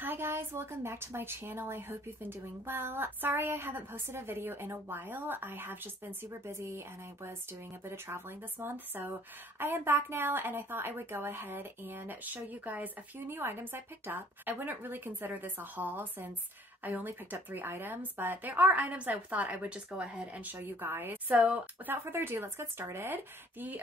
Hi guys, welcome back to my channel. I hope you've been doing well. Sorry I haven't posted a video in a while. I have just been super busy and I was doing a bit of traveling this month. So I am back now and I thought I would go ahead and show you guys a few new items I picked up. I wouldn't really consider this a haul since I only picked up three items, but there are items I thought I would just go ahead and show you guys. So without further ado, let's get started. The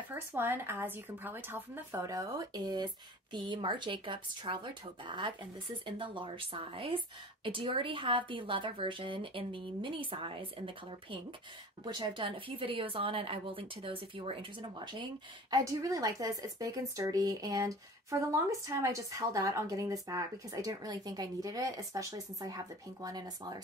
first one, as you can probably tell from the photo, is the Marc Jacobs Traveler Tote Bag, and this is in the large size. I do already have the leather version in the mini size in the color pink, which I've done a few videos on, and I will link to those if you are interested in watching. I do really like this. It's big and sturdy, and for the longest time, I just held out on getting this bag because I didn't really think I needed it, especially since I have the pink one in a smaller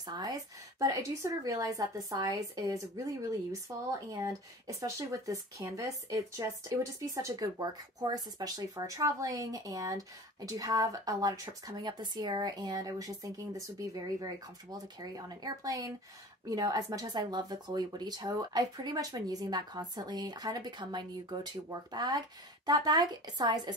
size. But I do sort of realize that the size is really, really useful, and especially with this canvas, it just it would just be such a good workhorse, especially for traveling and I do have a lot of trips coming up this year and I was just thinking this would be very, very comfortable to carry on an airplane. You know, as much as I love the Chloe Woody tote, I've pretty much been using that constantly, kind of become my new go-to work bag. That bag size is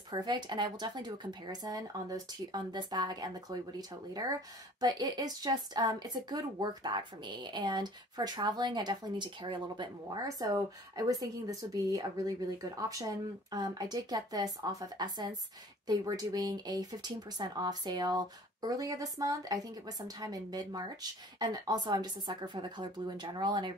perfect and I will definitely do a comparison on those two, on this bag and the Chloe Woody tote later, but it is just, um, it's a good work bag for me. And for traveling, I definitely need to carry a little bit more. So I was thinking this would be a really, really good option. Um, I did get this off of SSENSE. They were doing a 15% off sale earlier this month. I think it was sometime in mid-March. And also I'm just a sucker for the color blue in general and I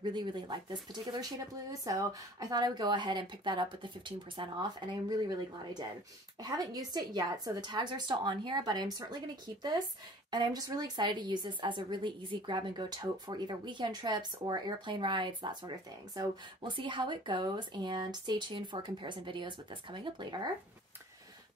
really, really like this particular shade of blue. So I thought I would go ahead and pick that up with the 15% off and I'm really, really glad I did. I haven't used it yet, so the tags are still on here, but I'm certainly going to keep this and I'm just really excited to use this as a really easy grab and go tote for either weekend trips or airplane rides, that sort of thing. So we'll see how it goes and stay tuned for comparison videos with this coming up later.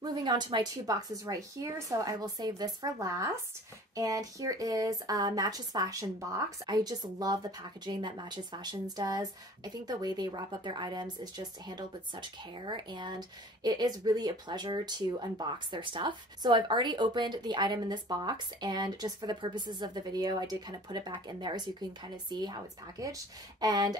Moving on to my two boxes right here, so I will save this for last. And here is a Matches Fashion box. I just love the packaging that Matches Fashions does. I think the way they wrap up their items is just handled with such care and it is really a pleasure to unbox their stuff. So I've already opened the item in this box and just for the purposes of the video, I did kind of put it back in there so you can kind of see how it's packaged. And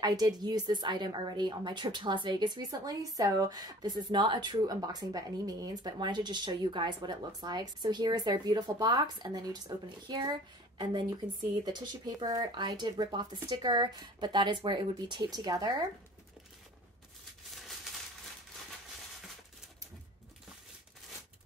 I did use this item already on my trip to Las Vegas recently, so this is not a true unboxing by any means, but wanted to just show you guys what it looks like. So here is their beautiful box and then you just open it here and then you can see the tissue paper. I did rip off the sticker, but that is where it would be taped together.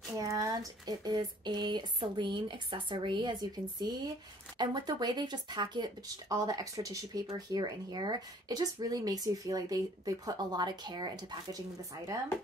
and it is a Celine accessory, as you can see. And with the way they just packaged all the extra tissue paper here and here, it just really makes you feel like they, they put a lot of care into packaging this item.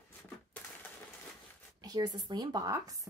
Here's the Celine box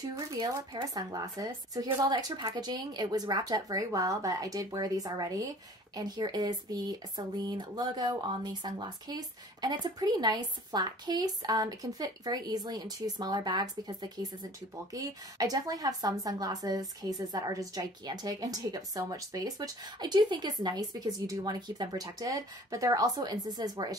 to reveal a pair of sunglasses. So here's all the extra packaging. It was wrapped up very well, but I did wear these already. And here is the Celine logo on the sunglass case. And it's a pretty nice flat case. Um, it can fit very easily into smaller bags because the case isn't too bulky. I definitely have some sunglasses cases that are just gigantic and take up so much space, which I do think is nice because you do want to keep them protected. But there are also instances where it's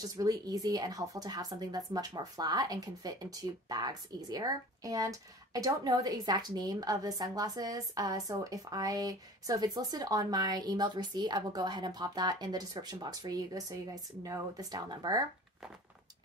just really easy and helpful to have something that's much more flat and can fit into bags easier. And I don't know the exact name of the sunglasses, uh, so if I so if it's listed on my emailed receipt, I will go ahead and pop that in the description box for you so you guys know the style number.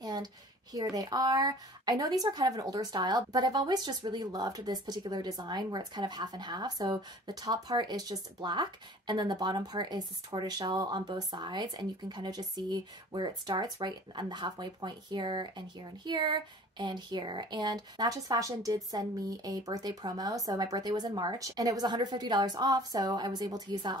And here they are. I know these are kind of an older style, but I've always just really loved this particular design where it's kind of half and half. So the top part is just black and then the bottom part is this tortoiseshell on both sides and you can kind of just see where it starts right on the halfway point here and here and here and here. And Matches Fashion did send me a birthday promo. So my birthday was in March and it was $150 off. So I was able to use that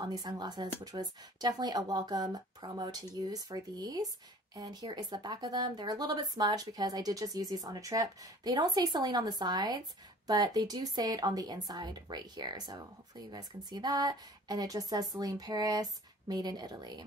on these sunglasses, which was definitely a welcome promo to use for these. And here is the back of them. They're a little bit smudged because I did just use these on a trip. They don't say Celine on the sides, but they do say it on the inside right here. So hopefully you guys can see that. And it just says Celine Paris, made in Italy.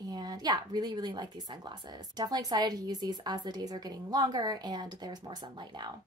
And yeah, really, really like these sunglasses. Definitely excited to use these as the days are getting longer and there's more sunlight now.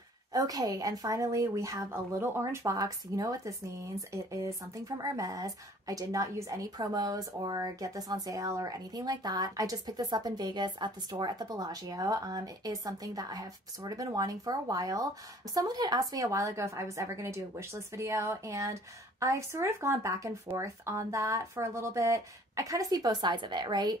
Okay, and finally we have a little orange box. You know what this means. It is something from Hermes. I did not use any promos or get this on sale or anything like that. I just picked this up in Vegas at the store at the Bellagio. Um, it is something that I have sort of been wanting for a while. Someone had asked me a while ago if I was ever going to do a wish list video and I've sort of gone back and forth on that for a little bit. I kind of see both sides of it, right?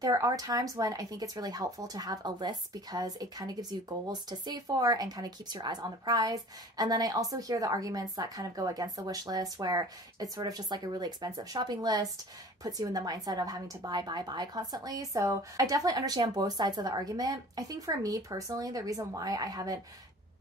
There are times when I think it's really helpful to have a list because it kind of gives you goals to save for and kind of keeps your eyes on the prize. And then I also hear the arguments that kind of go against the wish list where it's sort of just like a really expensive shopping list, puts you in the mindset of having to buy, buy, buy constantly. So I definitely understand both sides of the argument. I think for me personally, the reason why I haven't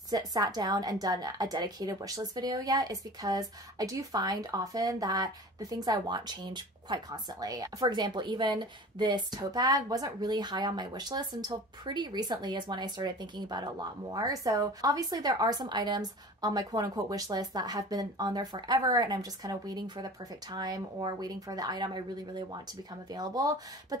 sat down and done a dedicated wish list video yet is because I do find often that the things I want change quite constantly. For example, even this tote bag wasn't really high on my wish list until pretty recently is when I started thinking about it a lot more. So obviously there are some items on my quote unquote wish list that have been on there forever and I'm just kind of waiting for the perfect time or waiting for the item I really, really want to become available. But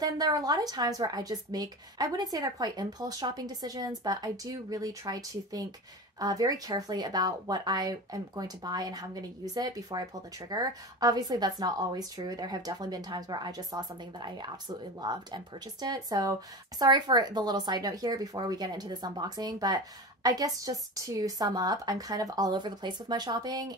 then there are a lot of times where I just make, I wouldn't say they're quite impulse shopping decisions, but I do really try to think uh, very carefully about what I am going to buy and how I'm going to use it before I pull the trigger. Obviously, that's not always true. There have definitely been times where I just saw something that I absolutely loved and purchased it. So, sorry for the little side note here before we get into this unboxing, but I guess just to sum up, I'm kind of all over the place with my shopping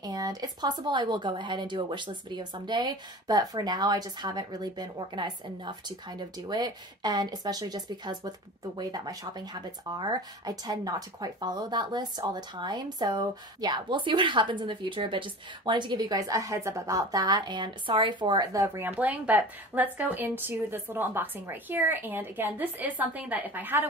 and it's possible I will go ahead and do a wish list video someday, but for now I just haven't really been organized enough to kind of do it. And especially just because with the way that my shopping habits are, I tend not to quite follow that list all the time. So yeah, we'll see what happens in the future, but just wanted to give you guys a heads up about that. And sorry for the rambling, but let's go into this little unboxing right here. And again, this is something that if I had a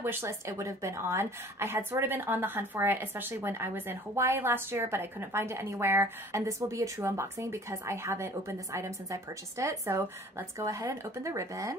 wish list, it would have been on. I had sort of been on the the hunt for it, especially when I was in Hawaii last year, but I couldn't find it anywhere. And this will be a true unboxing because I haven't opened this item since I purchased it. So let's go ahead and open the ribbon.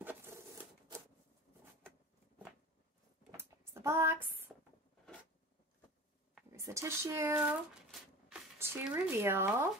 Here's the box. Here's the tissue to reveal.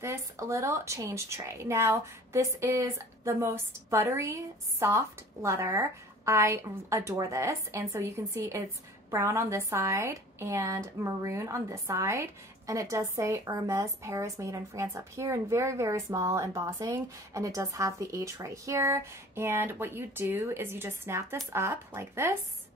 this little change tray. Now, this is the most buttery, soft leather. I adore this. And so you can see it's brown on this side and maroon on this side. And it does say Hermes Paris made in France up here in very, very small embossing. And it does have the H right here. And what you do is you just snap this up like this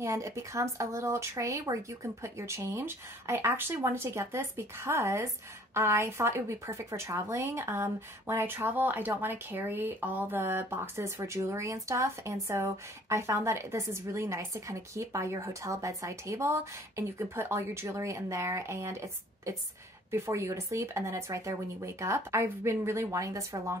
and it becomes a little tray where you can put your change. I actually wanted to get this because I thought it would be perfect for traveling. Um, when I travel, I don't want to carry all the boxes for jewelry and stuff. And so I found that this is really nice to kind of keep by your hotel bedside table and you can put all your jewelry in there and it's, it's before you go to sleep and then it's right there when you wake up. I've been really wanting this for a long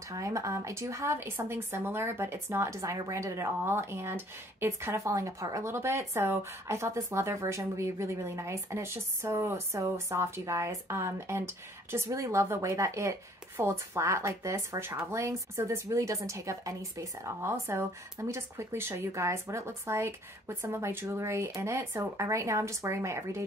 time. Um, I do have a, something similar, but it's not designer branded at all and it's kind of falling apart a little bit. So I thought this leather version would be really, really nice. And it's just so, so soft, you guys. Um, and just really love the way that it folds flat like this for traveling. So this really doesn't take up any space at all. So let me just quickly show you guys what it looks like with some of my jewelry in it. So right now I'm just wearing my everyday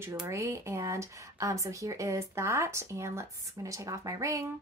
jewelry. And um, so here is that. And let's, I'm gonna take off my ring.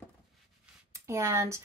And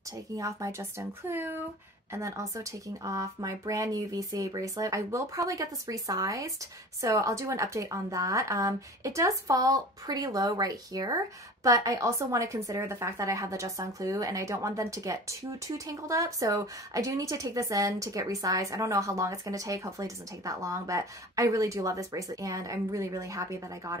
taking off my Juste un Clou and then also taking off my brand new VCA bracelet. I will probably get this resized, so I'll do an update on that. Um, it does fall pretty low right here, but I also want to consider the fact that I have the Juste un Clou and I don't want them to get too, too tangled up. So I do need to take this in to get resized. I don't know how long it's going to take. Hopefully it doesn't take that long, but I really do love this bracelet and I'm really, really happy that I got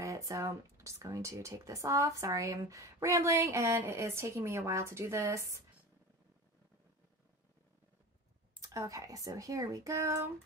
it. So I'm just going to take this off. Sorry, I'm rambling and it is taking me a while to do this. Okay, so here we go.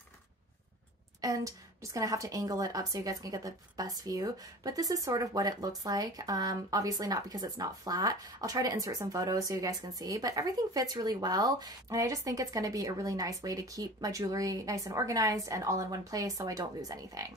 And I'm just gonna have to angle it up so you guys can get the best view. But this is sort of what it looks like. Um, obviously not because it's not flat. I'll try to insert some photos so you guys can see, but everything fits really well. And I just think it's gonna be a really nice way to keep my jewelry nice and organized and all in one place so I don't lose anything.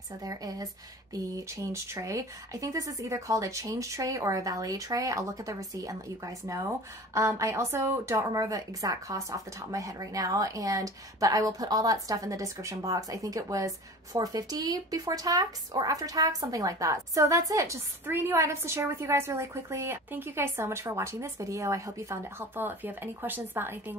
So there is the change tray. I think this is either called a change tray or a valet tray. I'll look at the receipt and let you guys know. Um, I also don't remember the exact cost off the top of my head right now, and but I will put all that stuff in the description box. I think it was 450 before tax or after tax, something like that. So that's it. Just three new items to share with you guys really quickly. Thank you guys so much for watching this video. I hope you found it helpful. If you have any questions about anything,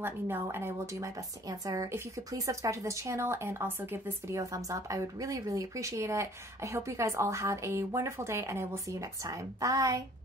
let me know and I will do my best to answer. If you could please subscribe to this channel and also give this video a thumbs up, I would really, really appreciate it. I hope you you guys all have a wonderful day and I will see you next time. Bye!